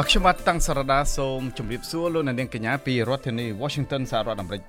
បាទខ្ញុំបាទតាំងសារដាសូមជម្រាបសួរលោកអ្នកនាងកញ្ញាពីរដ្ឋធានី Washington សហរដ្ឋអាមេរិក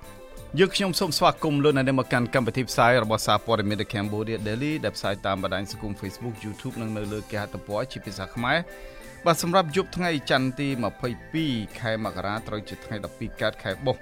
យើងខ្ញុំសូមស្វាគមន៍លោកអ្នកនាងមកកាន់កម្មវិធីផ្សាយរបស់សារព័ត៌មាន The Cambodia Daily ដែលផ្សាយតាមបណ្ដាញសង្គម Facebook YouTube និងនៅលើគេហទំព័រជាភាសាខ្មែរបាទសម្រាប់យប់ថ្ងៃច័ន្ទទី22ខែមករាត្រូវជាថ្ងៃ12កើតខែបុស្ស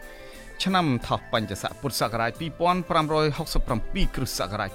ឆ្នាំថោះបញ្ញស័កពុទ្ធសករាជ2567គ្រិស្តសករាជ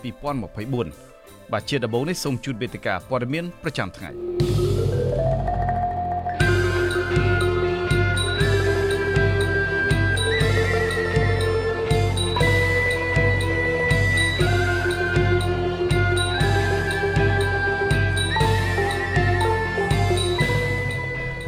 2024បាទជាដំបូងនេះសូមជូនវេទិកាព័ត៌មានប្រចាំថ្ងៃ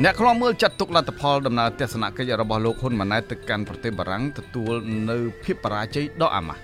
អ្នកខ្លាំមើលចាត់ទុកលទ្ធផលដំណើរទស្សនកិច្ចរបស់លោកហ៊ុនម៉ាណែតទៅកាន់ប្រទេសបារាំងទទួលនៅភាពបរាជ័យដ៏អាម៉ាស់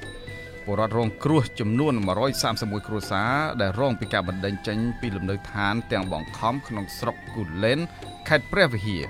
ពលរដ្ឋរងគ្រោះចំនួន131គ្រួសារដែលរងពីការបណ្តេញចេញពីលំនៅឋានទាំងបង្ខំក្នុងស្រុកគូលែនខេត្តព្រះវិហារ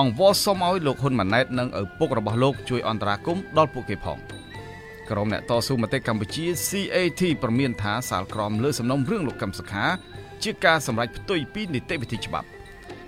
អង្គវសុំឲ្យលោកហ៊ុនម៉ាណែតនិងឪពុករបស់លោកជួយអន្តរាគមន៍ដល់ពួកគេផងក្រុមអ្នកតស៊ូមតិកម្ពុជា CAT ប្រមានថាសាលក្រមលើសំណុំរឿងលោកកឹមសុខា ជាការសម្រេចផ្ទុយពីនីតិវិធីច្បាប់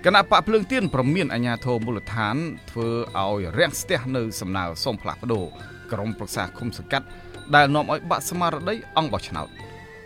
គណៈបកភ្លើងទៀនប្រមានអាញាធរមូលដ្ឋាន ធ្វើឲ្យរាំងស្ទះនៅសំណើសុំផ្លាស់ប្ដូរក្រមប្រឹក្សាគុំសង្កាត់ដែលនាំឲ្យបាក់ស្មារតីអង្គបោះឆ្នោត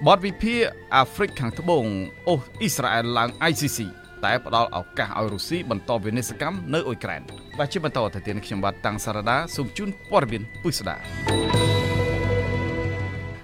បទវិភាអាហ្វ្រិកខាងត្បូងអូសអ៊ីស្រាអែលឡើង ICC តែផ្ដល់ឱកាសឲ្យរុស្ស៊ីបន្តវិនិស្សកម្មនៅអ៊ុយក្រែនបាទជាបន្តទៅទៀតខ្ញុំបាទតាំងសារ៉ាដាសូមជូនព័ត៌មានពុស្ដា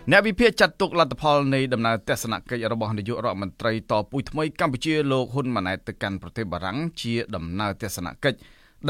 អ្នកវិភាគចាត់ទុកលទ្ធផលនៃដំណើរទស្សនកិច្ចរបស់នាយករដ្ឋមន្ត្រីតពុយថ្មីកម្ពុជាលោកហ៊ុនម៉ាណែតទៅកាន់ប្រទេសបារាំងជាដំណើរទស្សនកិច្ច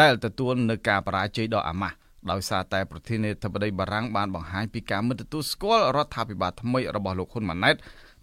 ដែលទទួលនៅការបរាជ័យដ៏អាម៉ាស់ដោយសារតែប្រធានាធិបតីបារាំងបានបង្ហាញពីការមិនទទួលស្គាល់រដ្ឋាភិបាលថ្មីរបស់លោកហ៊ុនម៉ាណែត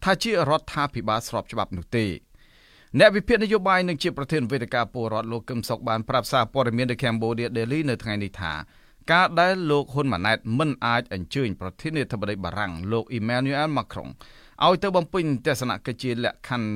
ថាជារដ្ឋាភិបាលស្របច្បាប់នោះទេអ្នកវិភាគនយោបាយនិងជាប្រធានវេទិកាពលរដ្ឋលោកកឹមសុខបានប្រាប់សារព័ត៌មាន The Cambodia Daily នៅថ្ងៃនេះថា ការដែលលោកហ៊ុនម៉ាណែតមិនអាចអញ្ជើញប្រធានាធិបតីបារាំងលោក Emmanuel Macron ឲ្យទៅបំពេញទស្សនកិច្ចជាលក្ខខណ្ឌ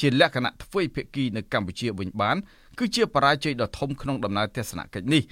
ជាលក្ខណៈទ្វេភាគីនៅកម្ពុជាវិញបាន គឺជាបរាជ័យដ៏ធំក្នុងដំណើរទស្សនកិច្ចនេះ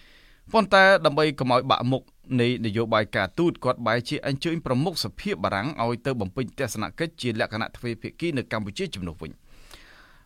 ប៉ុន្តែដើម្បីកុំឲ្យបាក់មុខនៃនយោបាយការទូតគាត់បែរជាអញ្ជើញប្រមុខសភាបារាំងឲ្យទៅបំពេញទស្សនកិច្ចជាលក្ខណៈទ្វេភាគីនៅកម្ពុជាជំនួសវិញ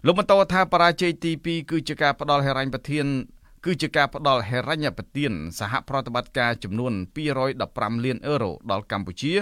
លោកបន្តថាបរាជ័យទី2គឺជាការផ្ដល់ហិរញ្ញប្បទាន គឺជាការផ្ដល់ហិរញ្ញប្បទានសហប្រតិបត្តិការចំនួន215លានអឺរ៉ូដល់កម្ពុជា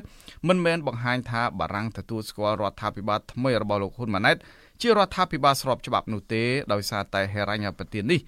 មិនមែនបង្ហាញថាបារាំងទទួលស្គាល់រដ្ឋាភិបាលថ្មីរបស់លោកហ៊ុនម៉ាណែតជារដ្ឋាភិបាលស្របច្បាប់នោះទេដោយសារតែហិរញ្ញប្បទាននេះ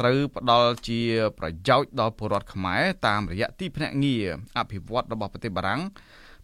ត្រូវផ្ដល់ជាប្រយោជន៍ដល់ពលរដ្ឋខ្មែរតាមរយៈទីភ្នាក់ងារអភិវឌ្ឍរបស់ប្រទេសបារាំង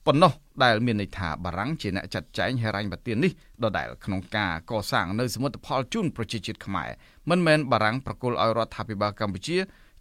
ប៉ុណ្ណោះដែលមានន័យថាបារាំងជាអ្នកចាត់ចែងហិរញ្ញប្បទាននេះដដែលក្នុងការកសាងនៅសមិទ្ធផលជូនប្រជាជាតិខ្មែរ មិនមែនបារាំងប្រគល់ឲ្យរដ្ឋាភិបាលកម្ពុជា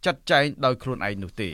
ចាត់ចែងដោយខ្លួនឯងនោះទេ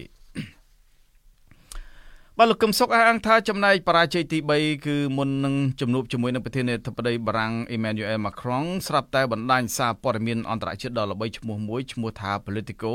បាទលោកកឹមសុខអះអាងថាចំណែកបរាជ័យទី3គឺមុននឹងជំនួបជាមួយនឹងប្រធានាធិបតីបារាំង Emmanuel Macron ស្រាប់តែបណ្ដាញសារព័ត៌មានអន្តរជាតិដ៏ល្បីឈ្មោះមួយឈ្មោះថា Politico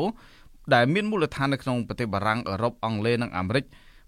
ដែលមានមូលដ្ឋាននៅក្នុងប្រទេសបារាំងអឺរ៉ុបអង់គ្លេសនិងអាមេរិក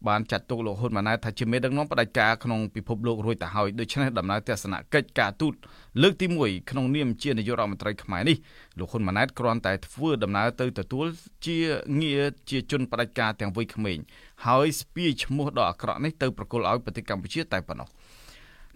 បានចាត់ទុកលោកហ៊ុនម៉ាណែតថាជាមេដឹកនាំផ្ដាច់ការក្នុងពិភពលោករួចទៅហើយដូច្នេះដំណើរទស្សនកិច្ចការទូតលើកទី1ក្នុងនាមជានាយករដ្ឋមន្ត្រីខ្មែរនេះលោកហ៊ុនម៉ាណែតគ្រាន់តែធ្វើដំណើរទៅទទួលជាងារជាជនផ្ដាច់ការទាំងវ័យក្មេងហើយស្ពាយឈ្មោះដ៏អាក្រក់នេះទៅប្រគល់ឲ្យប្រទេសកម្ពុជាតែប៉ុណ្ណោះ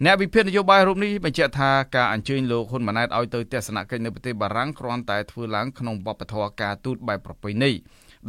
អ្នកវិភាគនយោបាយរូបនេះបញ្ជាក់ថាការអញ្ជើញលោកហ៊ុនម៉ាណែតឲ្យទៅទស្សនកិច្ចនៅប្រទេសបារាំងគ្រាន់តែធ្វើឡើងក្នុងវប្បធម៌ការទូតបែបប្រពៃណី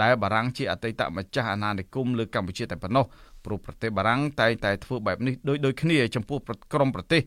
ដែលបារាំងជាអតីតម្ចាស់អាណានិគមលើកម្ពុជាតែប៉ុណ្ណោះព្រោះប្រទេសបារាំងតែងតែធ្វើបែបនេះដោយដូចគ្នាចំពោះក្រុមប្រទេស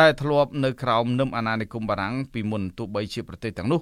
ដែលធ្លាប់នៅក្រោមនឹមអាណានិគមបារាំងពីមុនទោះបីជាប្រទេសទាំងនោះ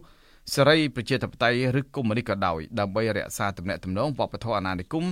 សេរីប្រជាធិបតេយ្យឬកុម្មុយនីសក៏ដោយដើម្បីរក្សាទំនាក់ទំនងវប្បធម៌អាណានិគម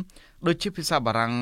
ដូចជាភាសាបារាំង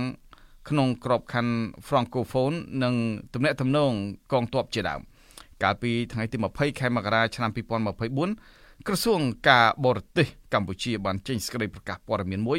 ក្នុងក្របខ័ណ្ឌ Francophone និងទំនាក់ទំនងកងទ័ពជាដើមកាលពីថ្ងៃទី20ខែមករាឆ្នាំ2024 ក្រសួងការបរទេសកម្ពុជាបានចេញសេចក្តីប្រកាសព័ត៌មានមួយ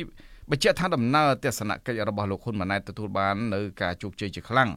បញ្ជាក់ថាដំណើរទស្សនកិច្ចរបស់លោកហ៊ុនម៉ាណែតទទួលបាននៅការជោគជ័យជាខ្លាំង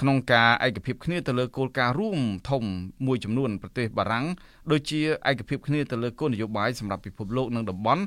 ក្នុងការឯកភាពគ្នាទៅលើគោលការណ៍រួមធំមួយចំនួនប្រទេសបារាំងដូចជាឯកភាពគ្នាទៅលើគោលនយោបាយសម្រាប់ពិភពលោកនិងតំបន់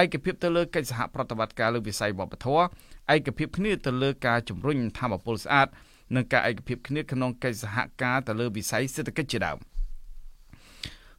ឯកភាពទៅលើកិច្ចសហប្រតិបត្តិការលើវិស័យវប្បធម៌ឯកភាពគ្នាទៅលើការជំរុញធម្មពលស្អាតនិងការឯកភាពគ្នាក្នុងកិច្ចសហការទៅលើវិស័យសេដ្ឋកិច្ចជាដើម។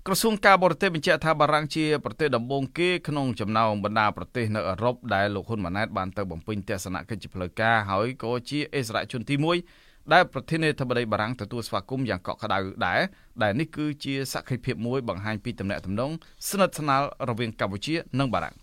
ក្រសួងការបរទេសបញ្ជាក់ថាបារាំងជាប្រទេសដំបូងគេក្នុងចំណោមបណ្ដាប្រទេសនៅអឺរ៉ុបដែលលោកហ៊ុនម៉ាណែតបានទៅបំពេញទស្សនកិច្ចជាផ្លូវការហើយក៏ជាអិសរាជជនទី1ដែលប្រធានាធិបតីបារាំងទទួលស្វាគមន៍យ៉ាងកក់ក្ដៅដែរដែលនេះគឺជាសក្ខីភាពមួយបង្ហាញពីទំនាក់ទំនងស្និទ្ធស្នាលរវាងកម្ពុជានិងបារាំង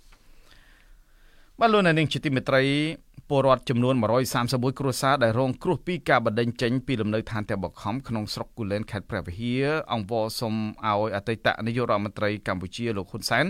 បាទលោកអ្នកនាងជាទីមេត្រី ពលរដ្ឋចំនួន131គ្រួសារដែលរងគ្រោះពីការបណ្តេញចេញពីលំនៅឋានទាំងបខំក្នុងស្រុកគូលែនខេត្តព្រះវិហារអង្គវសុំឲ្យអតីតនាយករដ្ឋមន្ត្រីកម្ពុជាលោកហ៊ុនសែន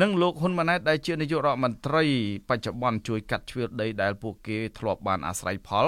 និងលោកហ៊ុនម៉ាណែតដែលជានាយករដ្ឋមន្ត្រីបច្ចុប្បន្នជួយកាត់ជ្រឿដីដែលពួកគេធ្លាប់បានអាស្រ័យផល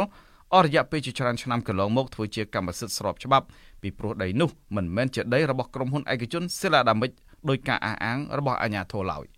អស់រយៈពេលជាច្រើនឆ្នាំកន្លងមកធ្វើជាកម្មសិទ្ធិស្របច្បាប់ពីព្រោះដីនោះមិនមែនជាដីរបស់ក្រុមហ៊ុនឯកជនសិលាដាមិចដោយការអះអាងរបស់អាជ្ញាធរឡើយ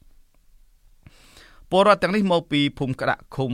ពលរដ្ឋទាំងនេះមកពីភូមិក្តាក់ឃុំ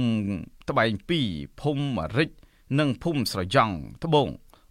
ត្បែង2ភូមិរិចនិងភូមិស្រយ៉ង់ត្បូង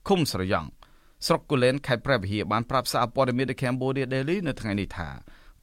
ឃុំស្រយ៉ង់ស្រុកគូលែនខេត្តព្រះវិហារបានប្រាប់សារព័ត៌មាន The Cambodia Daily នៅថ្ងៃនេះថា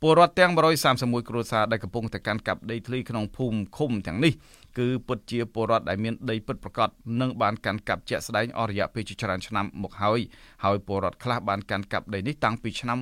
ពលរដ្ឋទាំង131គ្រួសារដែលកំពុងតែកាន់កាប់ដីធ្លីក្នុងភូមិឃុំទាំងនេះគឺពិតជាពលរដ្ឋដែលមានដីពិតប្រាកដនិងបានកាន់កាប់ជាក់ស្ដែងអស់រយៈពេលជាច្រើនឆ្នាំមកហើយហើយពលរដ្ឋខ្លះបានកាន់កាប់ដីនេះតាំងពីឆ្នាំ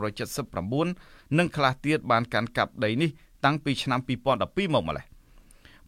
1979និងខ្លះទៀតបានកាន់កាប់ដីនេះ តាំងពីឆ្នាំ2012មកម្ល៉េះ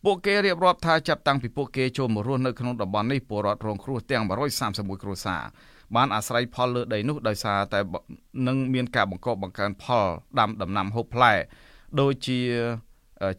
ពួកគេរៀបរាប់ថាចាប់តាំងពីពួកគេចូលមករស់នៅក្នុងតំបន់នេះពលរដ្ឋរងគ្រោះទាំង131គ្រួសារបានអាស្រ័យផលលើដីនោះដោយសារតែនឹងមានការបង្កបង្កើនផលដាំដំណាំហូបផ្លែដូចជា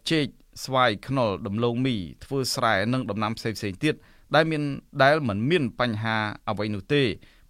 ចេកស្វាយខ្នុរដំឡូងមីធ្វើស្រែនិងដំណាំផ្សេងៗទៀតដែលមានដែលមិនមានបញ្ហាអ្វីនោះទេ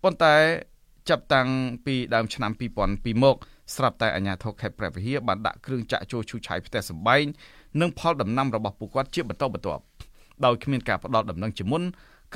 ប៉ុន្តែចាប់តាំងពីដើមឆ្នាំ2002មក ស្រាប់តែអាជ្ញាធរខេត្តព្រះវិហារបានដាក់គ្រឿងចាក់ចូលឈូសឆាយផ្ទះសម្បែងនិងផលដំណាំរបស់ពួកគាត់ជាបន្តបន្ទាប់ដោយគ្មានការផ្ដល់ដំណឹងជាមុន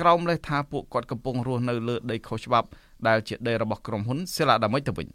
ក្រោមលេសថាពួកគាត់កំពុងរស់នៅលើដីខុសច្បាប់ដែលជាដីរបស់ក្រុមហ៊ុនសិលាដាមិចទៅវិញ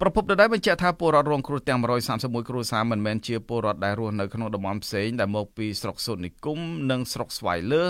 ប្រពន្ធដដែលបញ្ជាក់ថាពលរដ្ឋរងគ្រោះទាំង131គ្រួសារមិនមែនជាពលរដ្ឋដែលរស់នៅក្នុងតំបន់ផ្សេងដែលមកពីស្រុកសូត្រនិគមនិងស្រុកស្វាយលើ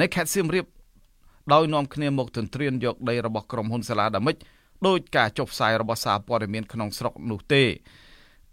នៃខេត្តសៀមរាបដោយនាំគ្នាមកទន្ទ្រានយកដីរបស់ក្រុមហ៊ុនសាឡាដាមិច ដោយការចុះផ្សាយរបស់សារព័ត៌មានក្នុងស្រុកនោះទេ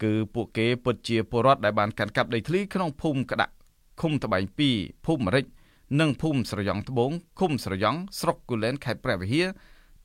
គឺពួកគេពិតជាពលរដ្ឋដែលបានកាន់កាប់ដីធ្លីក្នុងភូមិក្តាក់ឃុំត្បែង2ភូមិរិចនិងភូមិស្រយ៉ង់ត្បូងឃុំស្រយ៉ង់ស្រុកគូលែនខេត្តព្រះវិហារ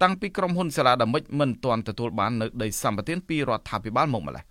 តាំងពីក្រុមហ៊ុនសាឡាដាមិចមិនទាន់ទទួលបាននៅដីសម្បត្តិពីរដ្ឋាភិបាលមកម្ល៉េះ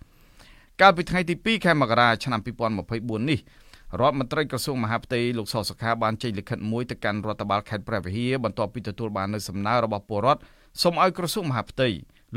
កាលពីថ្ងៃទី2ខែមករាឆ្នាំ2024នេះរដ្ឋមន្ត្រីក្រសួងមហាផ្ទៃលោកសសុខាបានចេញលិខិតមួយទៅកាន់រដ្ឋបាលខេត្តព្រះវិហារបន្ទាប់ពីទទួលបាននៅសំណើរបស់ពលរដ្ឋ សូមឲ្យក្រសួងមហាផ្ទៃ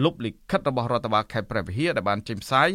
លុបលិខិតរបស់រដ្ឋបាលខេត្តព្រះវិហារដែលបានចេញផ្សាយ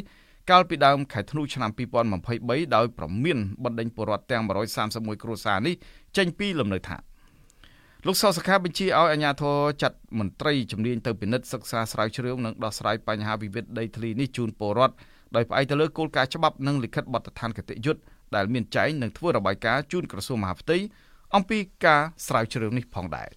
កាលពីដើមខែធ្នូឆ្នាំ2023ដោយប្រមានបណ្ដេញពលរដ្ឋទាំង131គ្រួសារនេះចេញពីលំនៅឋានលោកសសខាបញ្ជាឲ្យអាជ្ញាធរចាត់មន្ត្រីជំនាញទៅពិនិត្យសិក្សាស្រាវជ្រាវនិងដោះស្រាយបញ្ហាវិវាទដីធ្លីនេះជូនពលរដ្ឋដោយផ្អែកទៅលើគោលការណ៍ច្បាប់និងលិខិតបទដ្ឋានគតិយុត្តដែលមានចែងនិងធ្វើរបាយការណ៍ជូនក្រសួងមហាផ្ទៃអំពីការស្រាវជ្រាវនេះផងដែរ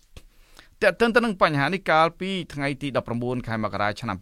តើតើទៅនឹងបញ្ហានេះកាលពីថ្ងៃទី19ខែមករាឆ្នាំ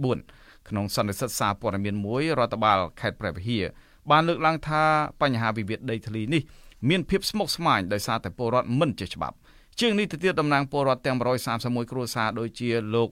2024ក្នុងសន្និសីទសារព័ត៌មានមួយរដ្ឋបាលខេត្តព្រះវិហារបានលើកឡើងថាបញ្ហាវិវាទដីធ្លីនេះមានភាពស្មុគស្មាញដោយសារតែពលរដ្ឋមិនចេះច្បាប់ជាងនេះទៅទៀតតំណាងពលរដ្ឋទាំង131គ្រួសារដូចជាលោក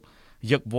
យឹកវ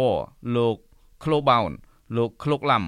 លោកក្លូបោនលោកក្លុកឡាំ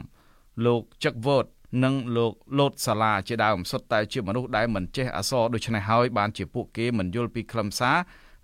លោកចឹកវតនិងលោកលូតសាឡាជាដើមសុទ្ធតែជាមនុស្សដែលមិនចេះអក្សរដូច្នេះហើយបានជាពួកគេមិនយល់ពីខ្លឹមសារ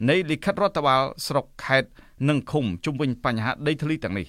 នៃលិខិតរដ្ឋបាលស្រុកខេត្តនិងឃុំជុំវិញបញ្ហាដីធ្លីទាំងនេះ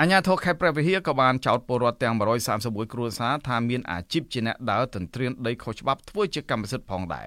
អញ្ញាធរខេត្តព្រះវិហារក៏បានចោទពលរដ្ឋទាំង131គ្រួសារថាមានអាជីពជាអ្នកដើរទន្ទ្រានដីខុសច្បាប់ធ្វើជាកម្មសិទ្ធិផងដែរ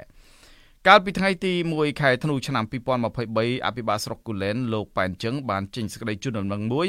កាលពីថ្ងៃទី1ខែធ្នូឆ្នាំ2023អភិបាលស្រុកគូលែនលោកប៉ែនជឹងបានចេញសេចក្តីជូនដំណឹងមួយ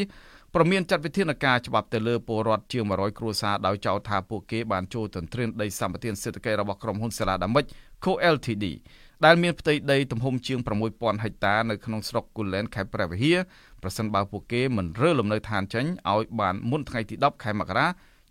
ប្រមានចាត់វិធានការច្បាប់ទៅលើពលរដ្ឋជាង100គ្រួសារដោយចោទថាពួកគេបានចូលទន្ទ្រានដីសម្បត្តិសេដ្ឋកិច្ចរបស់ក្រុមហ៊ុនសាឡាដាមិច Co Ltd ដែលមានផ្ទៃដីទំហំជាង6000ហិកតានៅក្នុងស្រុកគូលែនខេត្តព្រះវិហារប្រសិនបើពួកគេមិនរើលំនៅឋានចេញឲ្យបានមុនថ្ងៃទី10ខែមករា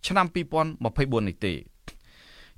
ឆ្នាំ2024នេះទេ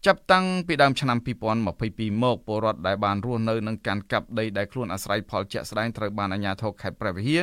ចាប់តាំងពីដើមឆ្នាំ2022មកពលរដ្ឋដែលបានរស់នៅនឹងកាន់កាប់ដីដែលខ្លួនអាស្រ័យផលជាក់ស្ដែងត្រូវបានអាជ្ញាធរខេត្តព្រះវិហារ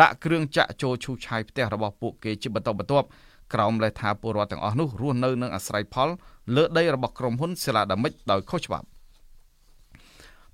ដាក់គ្រឿងចាក់ចូលឈូសឆាយផ្ទះរបស់ពួកគេជាបន្តបន្ទាប់ក្រោមលេសថាពលរដ្ឋទាំងអស់នោះរស់នៅនឹងអាស្រ័យផលលើដីរបស់ក្រុមហ៊ុនសិលាដាមិចដោយខុសច្បាប់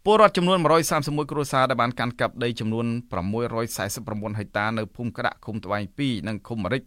ពលរដ្ឋចំនួន131គ្រួសារដែលបានកាន់កាប់ដីចំនួន649ហិកតានៅភូមិក្តាក់ឃុំត្បែង2និងឃុំរិច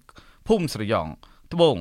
ភូមិស្រយ៉ងត្បូង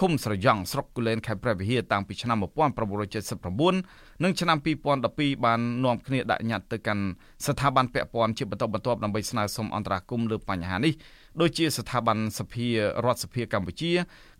ឃុំស្រយ៉ង់ស្រុកគូលែនខេត្តព្រះវិហារតាំងពីឆ្នាំ1979និងឆ្នាំ2012បាននាំគ្នាដាក់ញត្តិទៅកាន់ស្ថាប័នពាក់ព័ន្ធជាបន្តបន្ទាប់ដើម្បីស្នើសុំអន្តរាគមន៍លើបញ្ហានេះដូចជាស្ថាប័នសភារដ្ឋសភាកម្ពុជា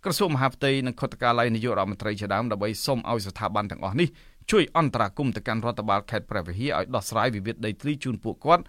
ក្រសួងមហាផ្ទៃនិងខុទ្ទកាល័យនាយករដ្ឋមន្ត្រីជាដើមដើម្បីសុំឲ្យស្ថាប័នទាំងអស់នេះ ជួយអន្តរាគមន៍ទៅកាន់រដ្ឋបាលខេត្តព្រះវិហារឲ្យដោះស្រាយវិវាទដីធ្លីជូនពួកគាត់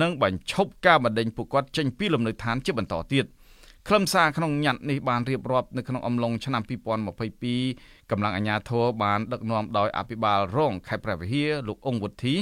និងបញ្ឈប់ការបណ្តេញពួកគាត់ចេញពីលំនៅឋានជាបន្តទៀតខ្លឹមសារក្នុងញត្តិនេះបានរៀបរាប់នៅក្នុងអំឡុងឆ្នាំ2022កម្លាំងអាជ្ញាធរបានដឹកនាំដោយអភិបាលរងខេត្តព្រះវិហារលោកអង្គវុធី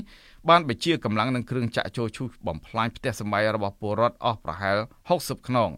បានបញ្ជាកម្លាំងនិងគ្រឿងចាក់ចូលឈូសបំផ្លាញផ្ទះសម្បែងរបស់ពលរដ្ឋអស់ប្រហែល60ខ្នង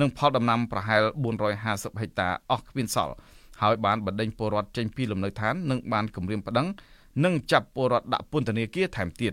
និងផលដំណាំប្រហែល450ហិកតាអស់គ្មានសល់ ហើយបានបណ្ដេញពលរដ្ឋចេញពីលំនៅឋាននិងបានគម្រាមប្តឹងនិងចាប់ពលរដ្ឋដាក់ពន្ធនាគារថែមទៀត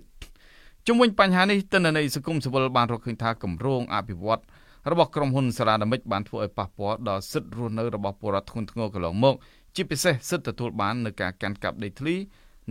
ជុំវិញបញ្ហានេះទិន្នន័យសង្គមស៊ីវិលបានរកឃើញថាគម្រោងអភិវឌ្ឍរបស់ក្រុមហ៊ុនសារាណាមិចបានធ្វើឲ្យប៉ះពាល់ដល់សិទ្ធិរស់នៅរបស់ពលរដ្ឋធ្ងន់ធ្ងរកន្លងមក ជាពិសេសសិទ្ធិទទួលបាននៅការកាន់កាប់ដីធ្លី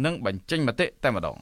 និងបញ្ចេញមតិតែម្ដង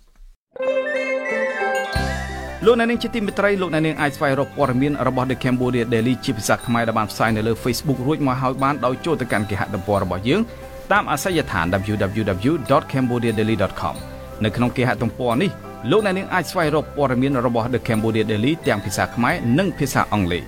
លោកអ្នកនាងជាទីមេត្រីលោកអ្នកនាងអាចស្វែងរកព័ត៌មានរបស់ The Cambodia Daily ជាភាសាខ្មែរដែលបានផ្សាយនៅលើ Facebook រួចមកហើយបានដោយចូលទៅកាន់គេហទំព័ររបស់យើងតាមអាសយដ្ឋាន www.cambodiadaily.com នៅក្នុងគេហទំព័រនេះលោកអ្នកនាងអាចស្វែងរកព័ត៌មានរបស់ The Cambodia Daily ទាំងភាសាខ្មែរនិងភាសាអង់គ្លេស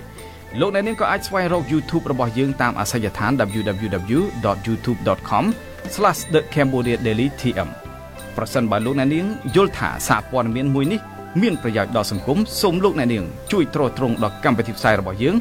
លោកអ្នកនាងក៏អាចស្វែងរក YouTube របស់យើងតាមអាសយដ្ឋាន www.youtube.com/thecambodiadailytm ប្រសិនបើលោកអ្នកនាងយល់ថាសារព័ត៌មានមួយនេះ មានប្រយោជន៍ដល់សង្គមសូមលោកអ្នកនាងជួយទ្រទ្រង់ដល់កម្មវិធីផ្សាយរបស់យើង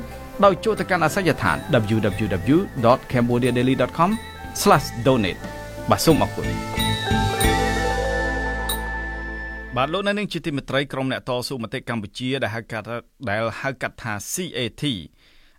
ដោយចូលទៅកាន់អាសយដ្ឋាន www.cambodiadaily.com/donate បាទសូមអរគុណបាទលោកអ្នកនាងជាទីមេត្រីក្រុមអ្នកតស៊ូមតិកម្ពុជាដែលហៅកាត់ដែលហៅកាត់ថា CAT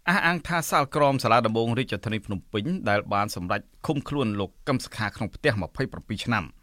អះអាងថាសាលក្រមសាលាដំបងរាជធានីភ្នំពេញដែលបានសម្រេចឃុំខ្លួនលោកកឹមសុខាក្នុងផ្ទះ27ឆ្នាំ។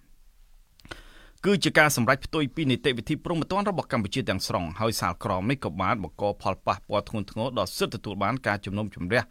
គឺជាការសម្រេចផ្ទុយពីនីតិវិធីព្រហ្មទណ្ឌរបស់កម្ពុជាទាំងស្រុងហើយសាលក្រមនេះក៏បានបង្កផលប៉ះពាល់ធ្ងន់ធ្ងរដល់សិទ្ធិទទួលបានការជំនុំជម្រះ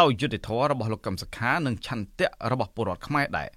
ដោយយុត្តិធម៌របស់លោកកឹមសុខានិងឆន្ទៈរបស់ពលរដ្ឋខ្មែរដែរ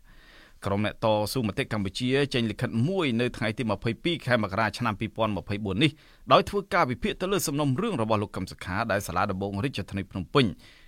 ក្រុមអ្នកតស៊ូមតិកម្ពុជាចេញលិខិតមួយនៅថ្ងៃទី22ខែមករាឆ្នាំ2024នេះដោយធ្វើការវិភាគទៅលើសំណុំរឿងរបស់លោកកឹមសុខាដែលសាលាដំបងរាជធានីភ្នំពេញ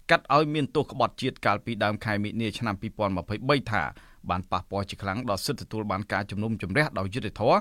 កាត់ឲ្យមានទោសក្បត់ជាតិកាលពីដើមខែមិនិនាឆ្នាំ2023ថា បានប៉ះពាល់ជាខ្លាំងដល់សិទ្ធិទទួលបានការជំនុំជម្រះដោយយុត្តិធម៌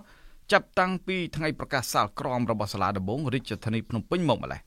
ចាប់តាំងពីថ្ងៃប្រកាសសាលក្រមរបស់សាលាដំបងរាជធានីភ្នំពេញមកម្លេះ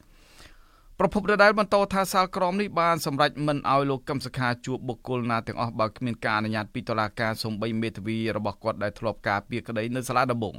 ប្រពន្ធរដែលបន្តថាសាលក្រមនេះបានសម្រេចមិនឲ្យលោកកឹមសុខាជួបបុគ្គលណាទាំងអស់បើគ្មានការអនុញ្ញាតពីតុលាការសំបីមេធាវីរបស់គាត់ដែលធ្លាប់ការពារក្តីនៅសាលាដំបង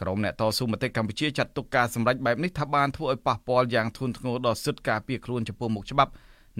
ក្រុមអ្នកតស៊ូមតិកម្ពុជាចាត់ទុកការសម្រេចបែបនេះថាបានធ្វើឲ្យប៉ះពាល់យ៉ាងធ្ងន់ធ្ងរដល់សិទ្ធិការពារខ្លួនចំពោះមុខច្បាប់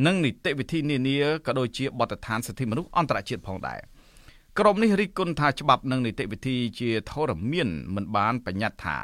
និងនីតិវិធីនានាក៏ដូចជាបទដ្ឋានសិទ្ធិមនុស្សអន្តរជាតិផងដែរ ក្រុមនេះរិះគន់ថាច្បាប់និងនីតិវិធីជាធរមានមិនបានបញ្ញត្តិថា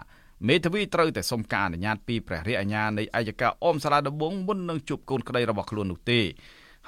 មេធាវីត្រូវតែសុំការអនុញ្ញាតពីព្រះរាជអាជ្ញានៃអัยការអមសាលាដំបងមុននឹងជួបកូនក្តីរបស់ខ្លួននោះទេ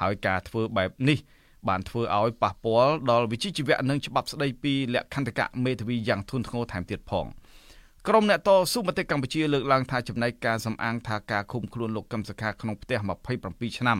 ហើយការធ្វើបែបនេះបានធ្វើឲ្យប៉ះពាល់ដល់វិជ្ជាជីវៈនិងច្បាប់ស្តីពីលក្ខន្តិកៈមេធាវីយ៉ាងធ្ងន់ធ្ងរថែមទៀតផងក្រុមអ្នកតស៊ូមតិកម្ពុជាលើកឡើងថាចំណែកការសំអាងថាការឃុំខ្លួនលោកកឹមសុខាក្នុងផ្ទះ27ឆ្នាំ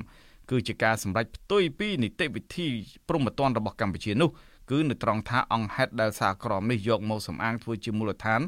គឺជាការសម្រេចផ្ទុយពីនីតិវិធីព្រហ្មទណ្ឌរបស់កម្ពុជានោះ គឺនៅត្រង់ថាអង្គហេតុដែលសារក្រមនេះយកមកសំអាងធ្វើជាមូលដ្ឋាន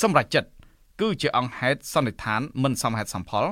សម្រាប់ចិត្តគឺជាអង្គហេតុសន្និដ្ឋានមិនសមហេតុសមផល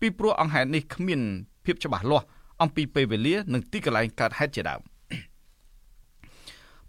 ពីព្រោះអង្គហេតុនេះគ្មានភាពច្បាស់លាស់អំពីពេលវេលានិងទីកន្លែងកើតហេតុជាដើម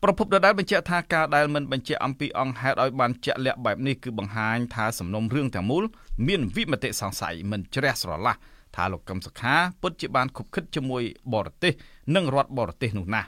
ប្រពន្ធដដែលបញ្ជាក់ថាការដែលមិនបញ្ជាក់អំពីអង្គហេតុឲ្យបានជាក់លាក់បែបនេះគឺបង្ហាញថាសំណុំរឿងទាំងមូលមានវិមតិសង្ស័យមិនជ្រះស្រឡះថាលោកកឹមសុខាពិតជាបានខុបខិតជាមួយបរទេសនិងរដ្ឋបរទេសនោះណាស់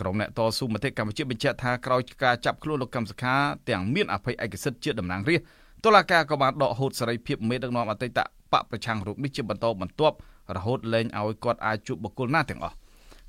ក្រុមអ្នកតស៊ូមតិកម្ពុជាបញ្ជាក់ថាក្រោយការចាប់ខ្លួនលោកកឹមសុខាទាំងមានអភ័យឯកសិទ្ធិជាតំណាងរាស្ត្រតុលាការក៏បានដកហូតសេរីភាពមេដឹកនាំអតីតបកប្រឆាំងរូបនេះជាបន្តបន្ទាប់រហូតលែងឲ្យគាត់អាចជួបបុគ្គលណាទាំងអស់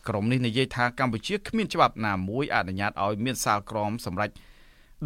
ក្រុមនេះនិយាយថាកម្ពុជាគ្មានច្បាប់ណាមួយអនុញ្ញាតឲ្យមានសាលក្រមសម្រាប់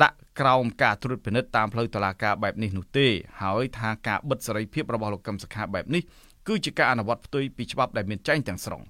ដាក់ក្រោមការត្រួតពិនិត្យតាមផ្លូវតុលាការបែបនេះនោះទេហើយថាការបិទសេរីភាពរបស់លោកកឹមសុខាបែបនេះគឺជាការអនុវត្តផ្ទុយពីច្បាប់ដែលមានចែងទាំងស្រុង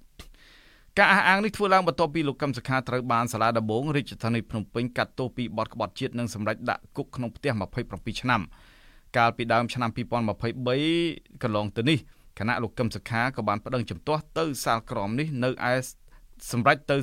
ការអះអាងនេះធ្វើឡើងបន្ទាប់ពីលោកកឹមសុខាត្រូវបានសាលាដំបងរាជធានីភ្នំពេញកាត់ទោសពីបទក្បត់ជាតិនិងសម្រេចដាក់គុកក្នុងផ្ទះ27ឆ្នាំកាលពីដើមឆ្នាំ2023កន្លងទៅនេះគណៈលោកកឹមសុខាក៏បានប្តឹងជំទាស់ទៅសាលក្រមនេះនៅឯសម្រេចទៅ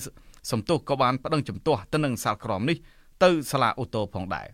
សំទោសក៏បានប្តឹងជំទាស់ទៅនឹងសាលក្រមនេះទៅសាលាអូតូផងដែរ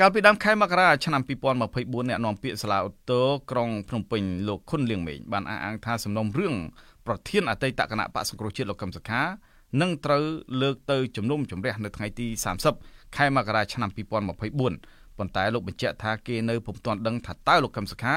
កាលពីដើមខែមករាឆ្នាំ2024អ្នកនាំពាក្យសាលាអូតូក្រុងភ្នំពេញលោកខុនលៀងមេងបានអះអាងថាសំណុំរឿង ប្រធានអតីតគណៈបកសង្គ្រោះជាតិលោកកឹមសុខានឹងត្រូវលើកទៅជំនុំជម្រះនៅថ្ងៃទី30ខែមករាឆ្នាំ2024ប៉ុន្តែលោកបញ្ជាក់ថាគេនៅពុំទាន់ដឹងថាតើលោកកឹមសុខា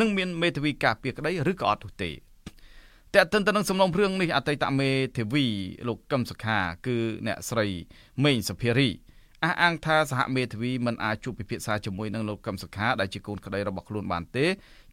នឹងមានមេធាវីការពារក្តីឬក៏អត់នោះទេតែកតិនទៅនឹងសំណុំរឿងនេះអតីតមេធាវីលោកកឹមសុខា គឺអ្នកស្រីមេងសុភារី អះអាងថាសហមេធាវីមិនអាចជួបពិភាក្សាជាមួយនឹងលោកកឹមសុខាដែលជាកូនក្តីរបស់ខ្លួនបានទេ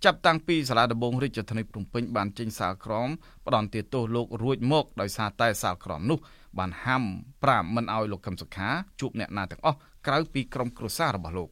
ចាប់តាំងពីសាលាដំបងរាជធានីភ្នំពេញបានចេញសាលក្រមផ្ដន្ទាទោសលោករួចមកដោយសារតែសាលក្រមនោះបានហាម5មិនឲ្យលោកកឹមសុខាជួបអ្នកណាទាំងអស់ក្រៅពីក្រុមគ្រួសាររបស់លោក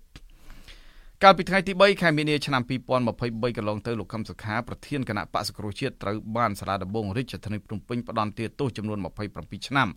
កាលពីថ្ងៃទី3ខែមីនាឆ្នាំ2023កន្លងទៅលោកកឹមសុខាប្រធានគណៈបក្សគ្រូជាតិត្រូវបានសាលាដំបងរាជធានីភ្នំពេញផ្ដន្ទាទោសចំនួន27ឆ្នាំ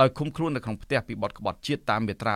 ដោយឃុំខ្លួននៅក្នុងផ្ទះពីបទក្បត់ជាតិតាមមាត្រា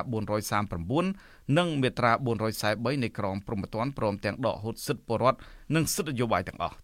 439និងមាត្រា443នៃក្រមព្រហ្មទណ្ឌព្រមទាំងដកហូតសិទ្ធិពលរដ្ឋនិងសិទ្ធិនយោបាយទាំងអស់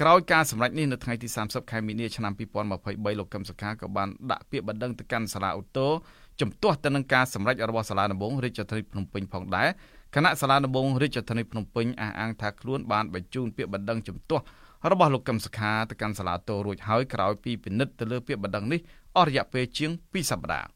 ក្រោយការសម្រេចនេះនៅថ្ងៃទី30ខែមីនាឆ្នាំ2023លោកកឹមសុខាក៏បានដាក់ពាក្យបណ្ដឹងទៅកាន់សាលាឧទ្ធរជំទាស់ទៅនឹងការសម្រេចរបស់សាលាដំបងរាជធានីភ្នំពេញផងដែរ គណៈសាលាដំបងរាជធានីភ្នំពេញអះអាងថាខ្លួនបានបញ្ជូនពាក្យបណ្ដឹងជំទាស់របស់លោកកឹមសុខាទៅកាន់សាលាតូរួចហើយក្រោយពីពិនិត្យទៅលើពាក្យបណ្ដឹងនេះអស់រយៈពេលជាង2សប្តាហ៍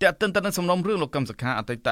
តែកតិនទៅនឹងសំណុំរឿងលោកកឹមសុខាអតីត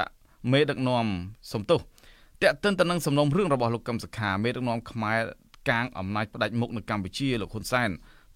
មេដឹកនាំសំទោសតែកតិនទៅនឹងសំណុំរឿងរបស់លោកកឹមសុខាមេដឹកនាំខ្មែរកាងអំណាចផ្ដាច់មុខនៅកម្ពុជាលោកហ៊ុនសែន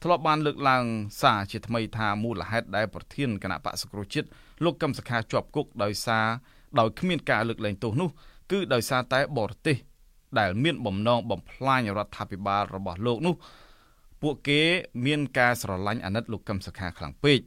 ធ្លាប់បានលើកឡើងសារជាថ្មីថាមូលហេតុដែលប្រធានគណៈបក្សគ្រូជាតិលោកកឹមសុខាជាប់គុកដោយសារ ដោយគ្មានការលើកលែងទោសនោះគឺដោយសារតែបរទេសដែលមានបំណងបំផ្លាញរដ្ឋាភិបាលរបស់លោកនោះពួកគេមានការស្រឡាញ់អាណិតលោកកឹមសុខាខ្លាំងពេក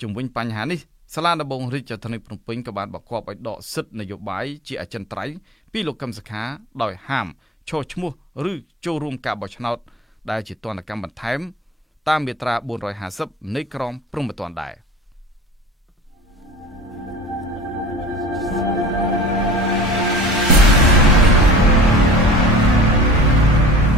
ជំវិញបញ្ហានេះសាលាដំបងរាជធានីភ្នំពេញក៏បានបកគប់ឲ្យដកសិទ្ធិនយោបាយជាអចិន្ត្រៃយ៍ពីលោកកឹមសុខាដោយហាមឈរឈ្មោះឬចូលរួមការបោះឆ្នោតដែលជាទណ្ឌកម្មបន្ថែមតាមមាត្រា450នៃក្រមព្រហ្មទណ្ឌដែរ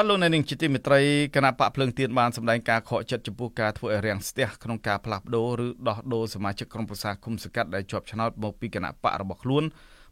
បាទលោកអ្នកនាងជាទីមេត្រីគណៈបកភ្លើងទៀនបានសម្ដែងការខកចិត្តចំពោះការធ្វើឲ្យរាំងស្ទះក្នុងការផ្លាស់ប្ដូរឬដោះដូរសមាជិកក្រុមប្រឹក្សាគុំសង្កាត់ដែលជាប់ឆ្នោតមកពីគណៈបករបស់ខ្លួន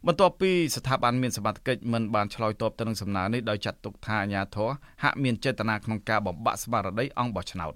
បន្ទាប់ពីស្ថាប័នមានសមត្ថកិច្ចមិនបានឆ្លើយតបទៅនឹងសំណើនេះដោយចាត់ទុកថាអាញាធរហាក់មានចេតនាក្នុងការបំបាក់ស្មារតីអង្គបោះឆ្នោត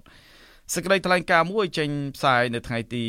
សេចក្តីថ្លែងការណ៍មួយចេញផ្សាយនៅថ្ងៃទី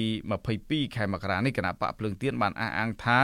22ខែមករានេះគណៈបកភ្លើងទៀនបានអះអាងថា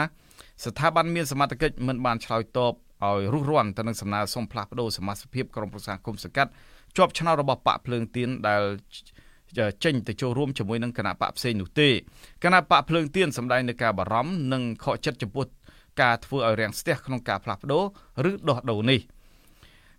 ស្ថាប័នមានសមត្ថកិច្ចមិនបានឆ្លើយតប ឲ្យរុះរាន់ទៅនឹងសំណើសុំផ្លាស់ប្តូរសមាជិកភាពក្រុមប្រឹក្សាគុំសង្កាត់ជាប់ឆ្នោតរបស់បកភ្លើងទៀនដែលចេញទៅចូលរួមជាមួយនឹងគណៈបកផ្សេងនោះទេគណៈបកភ្លើងទៀនសម្ដែងនៅការបារម្ភនិងខកចិត្តចំពោះការធ្វើឲ្យរាំងស្ទះក្នុងការផ្លាស់ប្តូរឬដោះដូរនេះ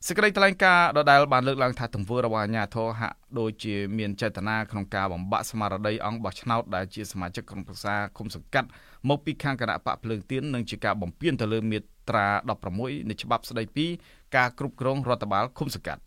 សេចក្តីថ្លែងការណ៍ដដែលបានលើកឡើងថាទង្វើរបស់អាជ្ញាធរហាក់ដូចជាមានចេតនាក្នុងការបំបាក់ស្មារតីអង្គបោះឆ្នោតដែលជាសមាជិកក្រុមប្រឹក្សាគុំសង្កាត់មកពីខាងគណៈបកភ្លើងទៀននិងជាការបំពានទៅលើមា ត្រា16នៃច្បាប់ស្តីពីការគ្រប់គ្រងរដ្ឋបាលឃុំសង្កាត់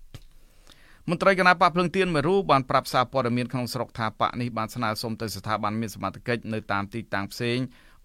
មន្ត្រីគណៈបកភ្លឹងទៀនមួយរូបបានប្រាប់សារព័ត៌មានក្នុងស្រុកថាបកនេះបានស្នើសុំទៅស្ថាប័នមានសមត្ថកិច្ចនៅតាមទីតាំងផ្សេង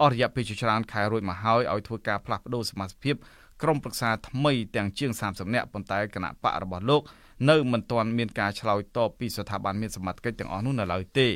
អស់រយៈពេលជាច្រើនខែរួចមកហើយឲ្យធ្វើការផ្លាស់ប្តូរសមាជិកភាពក្រុមប្រឹក្សាថ្មីទាំងជាង30នាក់ប៉ុន្តែគណៈបករបស់លោកនៅមិនទាន់មានការឆ្លើយតបពីស្ថាប័នមានសមត្ថកិច្ចទាំងអស់នោះនៅឡើយទេ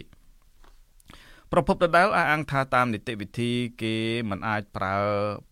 ប្រពន្ធដដែលអះអាងថាតាមនីតិវិធីគេមិនអាចប្រើ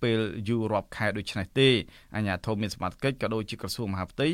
ពេលយូររាប់ខែដូចនេះទេអាជ្ញាធរមានសមត្ថកិច្ចក៏ដូចជាក្រសួងមហាផ្ទៃ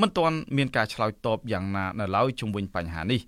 មិនទាន់មានការឆ្លើយតបយ៉ាងណានៅឡើយជុំវិញបញ្ហានេះ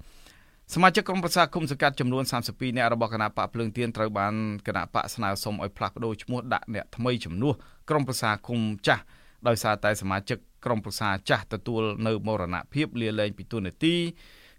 សមាជិកក្រុមប្រឹក្សាគុំសង្កាត់ចំនួន32នាក់របស់គណៈបកភ្លើងទៀនត្រូវបានគណៈបកស្នើសុំឲ្យផ្លាស់ប្តូរឈ្មោះដាក់អ្នកថ្មីជំនួសក្រុមប្រឹក្សាគុំចាស់ដោយសារតែសមាជិកក្រុមប្រឹក្សាចាស់ទទួលនៅមរណភាពលាលែងពីទូនាទី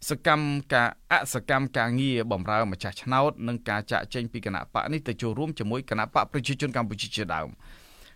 សកម្មការអសកម្មការងារបម្រើម្ចាស់ឆ្នោតនិងការចាក់ចែងពីគណៈបកនេះទៅចូលរួមជាមួយគណៈបកប្រជាជនកម្ពុជាជាដើម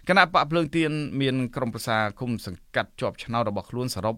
គណៈបកភ្លើងទៀនមានក្រុមប្រឹក្សាគុំសង្កាត់ជាប់ឆ្នោតរបស់ខ្លួនសរុប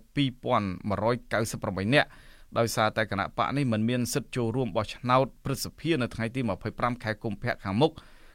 2198នាក់ដោយសារតែគណៈបកនេះមិនមានសិទ្ធិចូលរួមបោះឆ្នោតព្រឹទ្ធសភានៅថ្ងៃទី25ខែកុម្ភៈខាងមុខ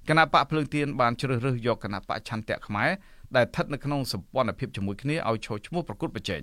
គណៈបកភ្លើងទៀនបានជ្រើសរើសយកគណៈបកឆន្ទៈខ្មែរដែលស្ថិតនៅក្នុងសម្ព័ន្ធភាពជាមួយគ្នាឲ្យចូលឈ្មោះប្រកួតប្រជែង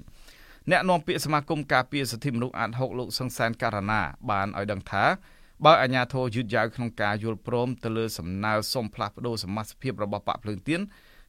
អ្នកនាំពាក្យសមាគមការពារសិទ្ធិមនុស្សអាត6លោកសង្សានការណាបានឲ្យដឹងថាបើអាជ្ញាធរយឺតយ៉ាវក្នុងការយល់ព្រមទៅលើសំណើសុំផ្លាស់ប្តូរសមាជិកភាពរបស់បកភ្លើងទៀន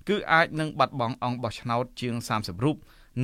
គឺអាចនឹងបាត់បង់អង្គបោះឆ្នោតជាង30រូប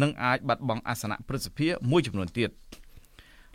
និងអាចបាត់បង់អាសនៈព្រឹទ្ធសភាមួយចំនួនទៀត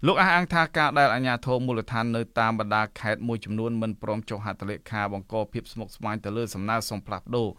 លោកអះអាងថាការដែលអាជ្ញាធរមូលដ្ឋាននៅតាមបណ្ដាខេត្តមួយចំនួនមិនព្រមចុះហត្ថលេខាបង្កភាពស្មុគស្មាញទៅលើសំណើសុំផ្លាស់ប្តូរ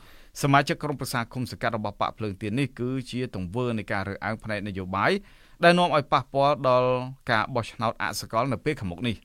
សមាជិកក្រុមប្រឹក្សាគុំសង្កាត់របស់បកភ្លើងទៀននេះគឺជាទង្វើនៃការរើសអើងផ្នែកនយោបាយដែលនាំឲ្យប៉ះពាល់ដល់ការបោះឆ្នោតអសកលនៅពេលខាងមុខនេះ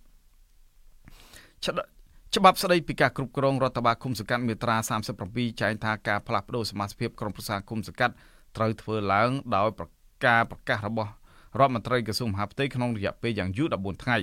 ច្បាប់ស្តីពីការគ្រប់គ្រងរដ្ឋបាលគុំសង្កាត់មាត្រា37ចែងថាការផ្លាស់ប្តូរសមាជិកក្រុមប្រឹក្សាគុំសង្កាត់ត្រូវធ្វើឡើងដោយប្រការប្រកាសរបស់រដ្ឋមន្ត្រីក្រសួងមហាផ្ទៃក្នុងរយៈពេលយ៉ាងយូរ14ថ្ងៃ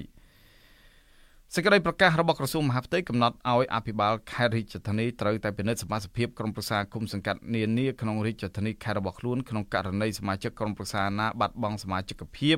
សេចក្តីប្រកាសរបស់ក្រសួងមហាផ្ទៃកំណត់ឲ្យអភិបាលខេត្តរាជធានីត្រូវតែពិនិត្យសមាជិកក្រុមប្រឹក្សាគុំសង្កាត់នានាក្នុងរាជធានីខេត្តរបស់ខ្លួនក្នុងករណីសមាជិកក្រុមប្រឹក្សាណាបាត់បង់សមាជិកភាព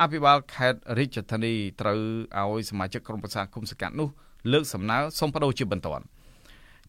អភិបាលខេត្តរាជធានីត្រូវឲ្យសមាជិកក្រុមប្រឹក្សាគុំសង្កាត់នោះលើកសំណើសុំបដូរជាបន្ទាន់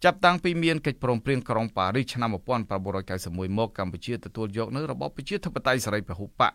ចាប់តាំងពីមានកិច្ចព្រមព្រៀងក្រុងប៉ារីសឆ្នាំ1991មកកម្ពុជាទទួលយកនៅរបបប្រជាធិបតេយ្យសេរីពហុបក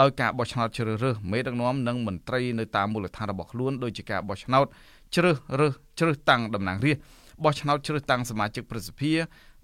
ដោយការបោះឆ្នោតជ្រើសរើសមេដឹកនាំនិងមន្ត្រីនៅតាមមូលដ្ឋានរបស់ខ្លួនដោយជាការបោះឆ្នោតជ្រើសរើសជ្រើសតាំងតំណាងរាស្ត្របោះឆ្នោតជ្រើសតាំងសមាជិកប្រសិទ្ធិ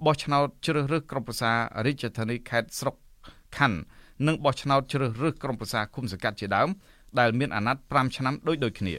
បោះឆ្នោតជ្រើសរើសក្រុមប្រឹក្សារាជធានីខេត្តស្រុកខណ្ឌនិងបោះឆ្នោតជ្រើសរើសក្រុមប្រឹក្សាគុំសង្កាត់ជាដើមដែលមានអាណត្តិ5ឆ្នាំដូចដូចគ្នា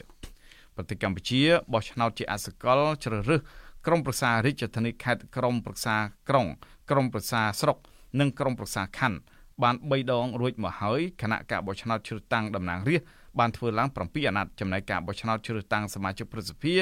ប្រទេសកម្ពុជាបោះឆ្នោតជាអសកលជ្រើសរើស ក្រុមប្រឹក្សារាជធានីខេត្តក្រុមប្រឹក្សាក្រុងក្រុមប្រឹក្សាស្រុក និងក្រុមប្រឹក្សាខណ្ឌបាន3ដងរួចមកហើយគណៈការបោះឆ្នោតជ្រើសតាំងតំណាងរាស្ត្របានធ្វើឡើង7អាណត្តិចំណែកការបោះឆ្នោតជ្រើសតាំងសមាជិកព្រឹទ្ធសភា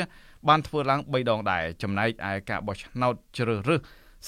បានធ្វើឡើង3ដងដែរចំណែកឯការបោះឆ្នោតជ្រើសរើស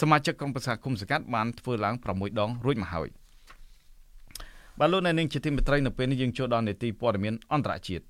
សមាជិកក្រុមប្រឹក្សាគុំសង្កាត់បានធ្វើឡើង6ដងរួចមកហើយបាទលោកអ្នកនាងជាទីមេត្រីនៅពេលនេះយើងចូលដល់នេតិព័ត៌មានអន្តរជាតិ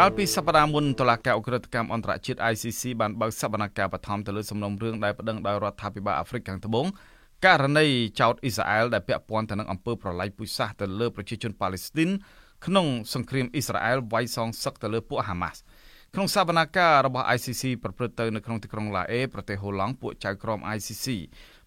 កាលពីសប្តាហ៍មុនតុលាការអ ுக ្រិតកម្មអន្តរជាតិ ICC បានបើកសវនកម្មបឋមទៅលើសំណុំរឿងដែលប្តឹងដោយរដ្ឋាភិបាលអាហ្វ្រិកខាងត្បូងករណីចោតអ៊ីស្រាអែលដែលពាក់ព័ន្ធទៅនឹងអំពើប្រល័យពូជសាសន៍ទៅលើប្រជាជនប៉ាឡេស្ទីនក្នុងសង្គ្រាមអ៊ីស្រាអែលវាយសងសឹកទៅលើពួកហាម៉ាស់ក្នុងសវនកម្មរបស់ ICC ប្រព្រឹត្តទៅនៅក្នុងទីក្រុងឡាអេប្រទេសហូឡង់ពួកចៅក្រម ICC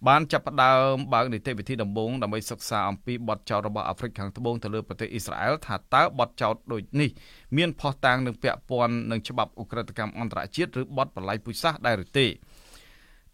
បានចាប់ផ្ដើមបើកនីតិវិធីដំបូងដើម្បីសិក្សាអំពីបទចោទរបស់អាហ្វ្រិកខាងត្បូងទៅលើប្រទេសអ៊ីស្រាអែលថាតើបទចោទដូចនេះមានផុសតាងនឹងពាក់ព័ន្ធនឹងច្បាប់អ ுக ្រិតកម្មអន្តរជាតិឬបទបល័យពូជសាសន៍ដែរឬទេ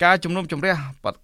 ការជំនុំជម្រះ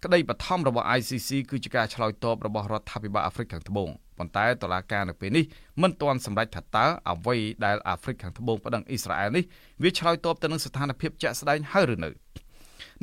ក្តីបឋមរបស់ ICC គឺជាការឆ្លើយតបរបស់រដ្ឋាភិបាលអាហ្វ្រិកខាងត្បូងប៉ុន្តែតុលាការនៅពេលនេះមិនទាន់សម្រេចថាតើអ្វីដែលអាហ្វ្រិកខាងត្បូងប្តឹងអ៊ីស្រាអែលនេះវាឆ្លើយតបទៅនឹងស្ថានភាពជាក់ស្ដែងហើយឬនៅ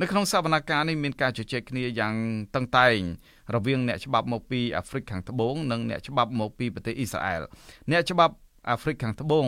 នៅក្នុងសវនកម្មនេះមានការជជែកគ្នាយ៉ាងតឹងតែងរវាងអ្នកច្បាប់មកពីអាហ្វ្រិកខាងត្បូងនិងអ្នកច្បាប់មកពីប្រទេសអ៊ីស្រាអែលអ្នកច្បាប់អាហ្វ្រិកខាងត្បូង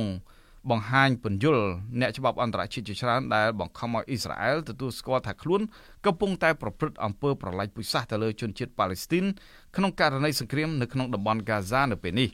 បង្ហាញពន្យល់អ្នកច្បាប់អន្តរជាតិជាច្រើនដែលបង្ខំឲ្យអ៊ីស្រាអែលទទួលស្គាល់ថាខ្លួនកំពុងតែប្រព្រឹត្តអំពើប្រល័យពូជសាសន៍ទៅលើជនជាតិប៉ាឡេស្ទីនក្នុងករណីសង្គ្រាមនៅក្នុងតំបន់ហ្គាហ្សានៅពេលនេះ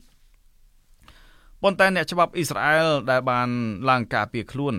ប៉ុន្តែអ្នកច្បាប់អ៊ីស្រាអែលដែលបានឡើងការពារខ្លួន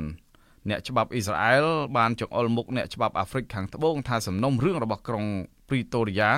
អ្នកច្បាប់អ៊ីស្រាអែលបានចង្អុលមុខអ្នកច្បាប់អាហ្វ្រិកខាងត្បូងថាសំណុំរឿងរបស់ក្រុងព្រីតូរីយ៉ា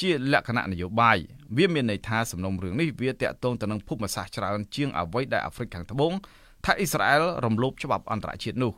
ជាលក្ខណៈនយោបាយវាមានន័យថាសំណុំរឿងនេះវាតាក់ទងទៅនឹងភូមិសាស្ត្រច្រើនជាងអ្វីដែលអាហ្វ្រិកខាងត្បូងថាអ៊ីស្រាអែលរំលោភច្បាប់អន្តរជាតិនោះ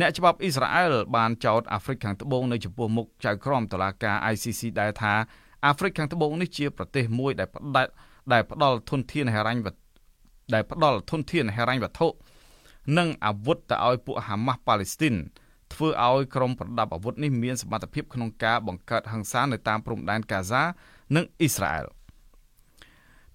អ្នកច្បាប់អ៊ីស្រាអែលបានចោទអាហ្វ្រិកខាងត្បូងនៅចំពោះមុខចៅក្រមតុលាការ ICC ដែលថាអាហ្វ្រិកខាងត្បូងនេះជាប្រទេសមួយដែលផ្ដាច់ដែលផ្ដល់ធនធានហិរញ្ញវត្ថុដែលផ្ដល់ធនធានហិរញ្ញវត្ថុ និងអាវុធទៅឲ្យពួកហាម៉ាស់ប៉ាឡេស្ទីនធ្វើឲ្យក្រុមប្រដាប់អាវុធនេះមានសមត្ថភាពក្នុងការបង្កើតហិង្សានៅតាមព្រំដែនកាហ្សានិងអ៊ីស្រាអែល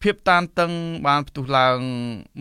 ភាពតានតឹងបានផ្ទុះឡើង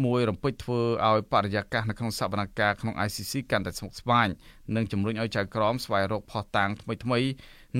មួយរំពេចធ្វើឲ្យបរិយាកាសនៅក្នុងសវនកម្មក្នុង ICC កាន់តែស្មុគស្មាញនិងជំរុញឲ្យចៅក្រមស្វែងរកផុសតាងថ្មីថ្មី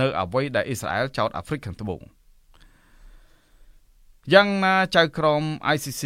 នៅអ្វីដែលអ៊ីស្រាអែលចោទអាហ្វ្រិកខាងត្បូង។ យ៉ាងណាចៅក្រម ICC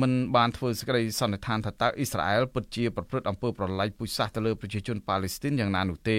មិនបានធ្វើសេចក្តីសន្និដ្ឋានថាតើអ៊ីស្រាអែលពិតជាប្រព្រឹត្តអំពើប្រល័យពូជសាសន៍ទៅលើប្រជាជនប៉ាឡេស្ទីនយ៉ាងណានោះទេ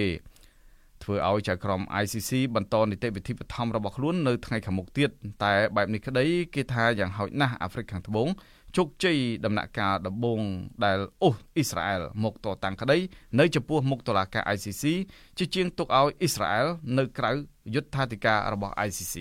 ធ្វើឲ្យចៅក្រម ICC បន្តនីតិវិធីបឋមរបស់ខ្លួននៅថ្ងៃខាងមុខទៀតតែបែបនេះក្តីគេថាយ៉ាងហោចណាស់អាហ្វ្រិកខាងត្បូងជោគជ័យដំណាក់កាលដំបូងដែលអូសអ៊ីស្រាអែលមកតតាំងក្តីនៅចំពោះមុខតុលាការ ICC ជាជាងទុកឲ្យអ៊ីស្រាអែលនៅក្រៅយុត្ថាធិការរបស់ ICC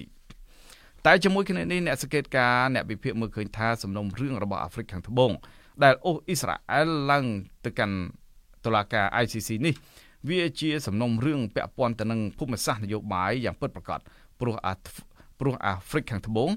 តែជាមួយគ្នានេះអ្នកសង្កេតការណ៍អ្នកវិភាគមើលឃើញថាសំណុំរឿងរបស់អាហ្វ្រិកខាងត្បូងដែលអូសអ៊ីស្រាអែលឡើងទៅកាន់តុលាការ ICC នេះវាជាសំណុំរឿងពាក់ព័ន្ធទៅនឹងភូមិសាស្ត្រនយោបាយយ៉ាងពិតប្រាកដព្រោះអាព្រោះអាហ្វ្រិកខាងត្បូង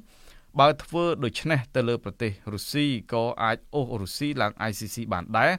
បើធ្វើដូច្នេះទៅលើប្រទេសរុស្ស៊ីក៏អាចអូសរុស្ស៊ីឡើង ICC បានដែរ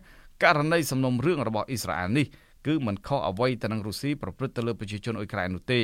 ករណីសំណុំរឿងរបស់អ៊ីស្រាអែលនេះគឺមិនខុសអ្វីទៅនឹងរុស្ស៊ីប្រព្រឹត្តទៅលើប្រជាជនអ៊ុយក្រែននោះទេ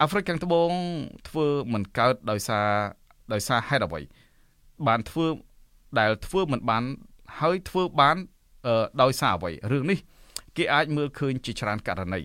អាហ្វ្រិកខាងត្បូងធ្វើមិនកើតដោយសារដោយសារហេតុអ្វីបានធ្វើដែលធ្វើមិនបានហើយធ្វើបានដោយសារអ្វីរឿងនេះគេអាចមើលឃើញជាច្រើនករណី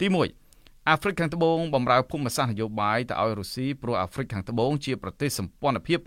ទី1អាហ្វ្រិកខាងត្បូងបំរើភូមិសាស្ត្រនយោបាយទៅឲ្យរុស្ស៊ីព្រោះអាហ្វ្រិកខាងត្បូងជាប្រទេសសម្ព័ន្ធភាព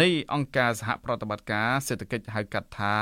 នៃអង្គការសហប្រតិបត្តិការសេដ្ឋកិច្ចហៅកាត់ថា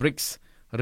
BRICS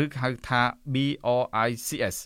ឬហៅថា BRICS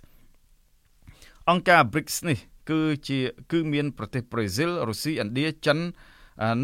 អង្គការ BRICS នេះ គឺជាគឺមានប្រទេសប្រេស៊ីលរុស្ស៊ីឥណ្ឌាចិន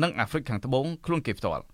និងអាហ្វ្រិកខាងត្បូងខ្លួនគេផ្ទាល់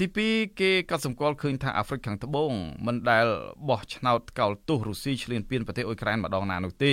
ទី2គេក៏សម្គាល់ឃើញថាអាហ្វ្រិកខាងត្បូងមិនដែលបោះឆ្នោតកោលទោសរុស្ស៊ីឈ្លានពានប្រទេសអ៊ុយក្រែនម្ដងណានោះទេ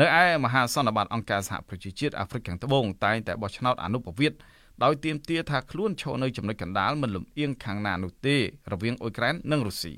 នៅឯមហាសន្និបាតអង្គការសហប្រជាជាតិអាហ្វ្រិកខាងត្បូងតែងតែបោះឆ្នោតអនុប្រវត្តិដោយទាមទារថាខ្លួនឈរនៅចំណុចកណ្ដាលមិនលំអៀងខាងណានោះទេរវាងអ៊ុយក្រែននិងរុស្ស៊ី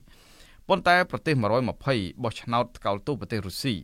ប៉ុន្តែប្រទេស120បោះឆ្នោតកោលទោសប្រទេសរុស្ស៊ី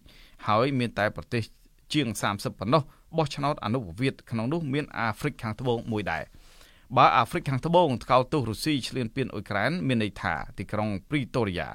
ហើយមានតែប្រទេស ជាង30ប៉ុណ្ណោះបោះឆ្នោតអនុប្រវត្តិក្នុងនោះមានអាហ្វ្រិកខាងត្បូងមួយដែរបើអាហ្វ្រិកខាងត្បូងថ្កោលទោសរុស្ស៊ីឈ្លានពានអ៊ុយក្រែនមានន័យថាទីក្រុងព្រីតូរីយ៉ា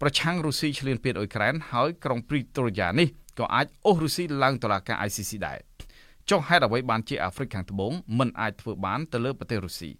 ប្រឆាំងរុស្ស៊ីឈ្លានពានអ៊ុយក្រែនហើយក្រុងព្រីតូរីយ៉ានេះក៏អាចអូសរុស្ស៊ីឡើងតុលាការ ICC ដែរចុះហេតុអ្វីបានជាអាហ្វ្រិកខាងត្បូងមិនអាចធ្វើបានទៅលើប្រទេសរុស្ស៊ី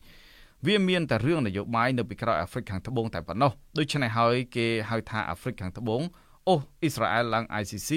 វាមានតែរឿងនយោបាយនៅពីក្រោយអាហ្វ្រិកខាងត្បូងតែប៉ុណ្ណោះដូច្នេះហើយគេហៅថាអាហ្វ្រិកខាងត្បូងអូសអ៊ីស្រាអែលឡើង ICC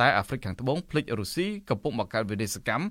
តែអាហ្វ្រិកខាងត្បូងភ្លេចរុស្ស៊ីកំពុងបង្កើតវិនិស្សកម្ម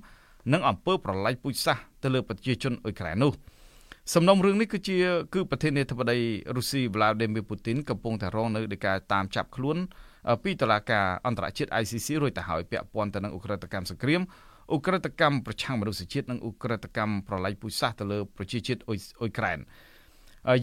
និងអំពើប្រល័យពូជសាសន៍ទៅលើប្រជាជនអ៊ុយក្រែននោះសំណុំរឿងនេះគឺជាគឺប្រធានាធិបតីរុស្ស៊ីវ្លាឌីមៀពូទីនកំពុងតែរងនៅនៃការតាមចាប់ខ្លួនពីតុលាការអន្តរជាតិ ICC រួចទៅហើយពាក់ព័ន្ធទៅនឹងអ ுக ្រិតកម្មសង្គ្រាមអ ுக ្រិតកម្មប្រឆាំងមនុស្សជាតិនិងអ ுக ្រិតកម្មប្រល័យពូជសាសន៍ទៅលើប្រជាជាតិអ៊ុយក្រែន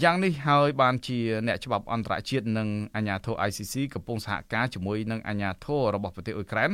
យ៉ាងនេះហើយបានជាអ្នកច្បាប់អន្តរជាតិនិងអាជ្ញាធរ ICC កំពុងសហការជាមួយនឹងអាជ្ញាធររបស់ប្រទេសអ៊ុយក្រែន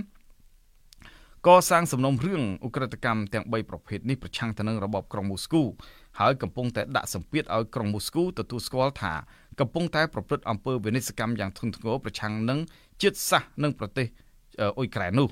កសាងសំណុំរឿងអ ுக ្រិតកម្មទាំង3ប្រភេទនេះប្រឆាំងទៅនឹងរបបក្រុងមូស្គូហើយកំពុងតែដាក់សម្ពាធឲ្យក្រុងមូស្គូទទួលស្គាល់ថាកំពុងតែប្រព្រឹត្តអំពើវិនិស្សកម្មយ៉ាងធ្ងន់ធ្ងរប្រឆាំងនឹងជាតិសាសន៍និងប្រទេសអ៊ុយក្រែននោះ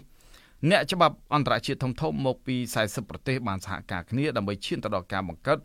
អ្នកច្បាប់អន្តរជាតិធំធំមកពី40ប្រទេសបានសហការគ្នាដើម្បីឈានទៅដល់ការបង្កើត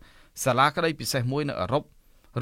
សាលាក្តីពិសេសមួយនៅអឺរ៉ុប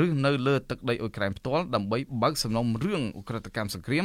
ឬនៅលើទឹកដីអ៊ុយក្រែនផ្ទាល់ដើម្បីបើកសំណុំរឿងអ ுக ្រិតកម្មសង្គ្រាម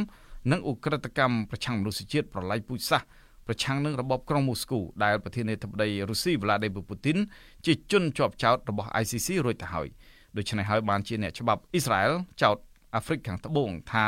និងអ ுக ្រិតកម្មប្រឆាំងមនុស្សជាតិប្រល័យពូជសាសន៍ប្រឆាំងនឹងរបបក្រុងមូស្គូដែលប្រធានាធិបតីរុស្ស៊ីវ្លាឌីមៀពូទីនជាជនជាប់ចោតរបស់ ICC រួចទៅហើយដូច្នេះហើយបានជាអ្នកច្បាប់អ៊ីស្រាអែលចោតអាហ្វ្រិកខាងត្បូងថា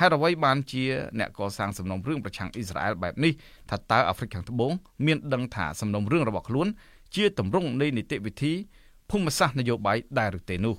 ហេតុអ្វីបានជាអ្នកកសាងសំណុំរឿងប្រឆាំងអ៊ីស្រាអែលបែបនេះថាតើអាហ្វ្រិកខាងត្បូងមានដឹងថាសំណុំរឿងរបស់ខ្លួនជាទម្រង់នៃនីតិវិធីភូមិសាស្ត្រនយោបាយដែរឬទេនោះ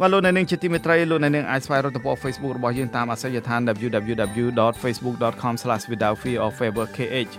បាទលោកអ្នកនាងជាទីមេត្រីលោកអ្នកនាងអាចស្វែងរកទំព័រ Facebook របស់យើងតាមអាសយដ្ឋាន www.facebook.com/withoutfearorfavorkh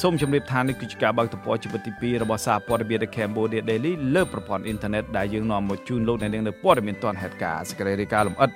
សូមជម្រាបថានេះគឺជាការបើកទំព័រជីវិតទី2របស់សារព័ត៌មាន The Cambodia Daily លើប្រព័ន្ធអ៊ីនធឺណិតដែលយើងនាំមកជូនលោកអ្នកនាងនៅព័ត៌មានទាន់ហេតុការណ៍សេចក្តីរាយការណ៍លម្អិត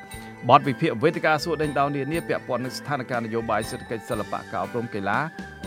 បទវិភាគវេទិកាសួរដេញដោលនានាពាក់ព័ន្ធនឹងស្ថានភាពនយោបាយសេដ្ឋកិច្ចសិល្បៈការអប់រំកីឡា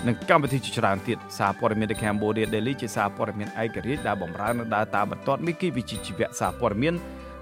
និងកម្មវិធីជាច្រើនទៀតសារព័ត៌មាន The Cambodia Daily ជាសារព័ត៌មានឯករាជ្យដែលបម្រើនិងដើរតាមបន្ទាត់មីគីវិជ្ជាជីវៈសារព័ត៌មាន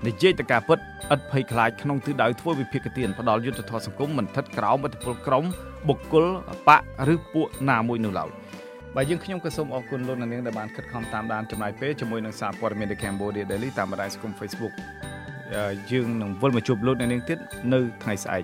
និយាយទៅការពិតឥតភ័យខ្លាចក្នុងទិសដៅធ្វើវិភាគទានផ្ដាល់យុទ្ធធម៌សង្គមមិនថិតក្រោមឥទ្ធិពលក្រុមបុគ្គលបកឬពួកណាមួយនោះឡើយបាទយើងខ្ញុំក៏សូមអរគុណលោកអ្នកនាងដែលបានខិតខំតាមដានចំណាយពេលជាមួយនឹងសារព័ត៌មាន The Cambodia Daily តាមបណ្ដាញសង្គម Facebook យើងនឹងវិលមកជួបលោកអ្នកនាងទៀតនៅថ្ងៃស្អែក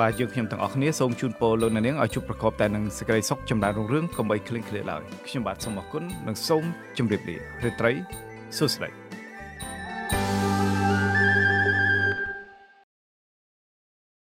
បាទយើងខ្ញុំទាំងអស់គ្នាសូមជូនពរលោកអ្នកនាងឲ្យជួបប្រកបតែនឹងសេចក្តីសុខចម្រើនរុងរឿងកុំបីឃ្លៀងឃ្លាតឡើយខ្ញុំបាទសូមអរគុណនិងសូមជម្រាបលារាត្រីសួស្តី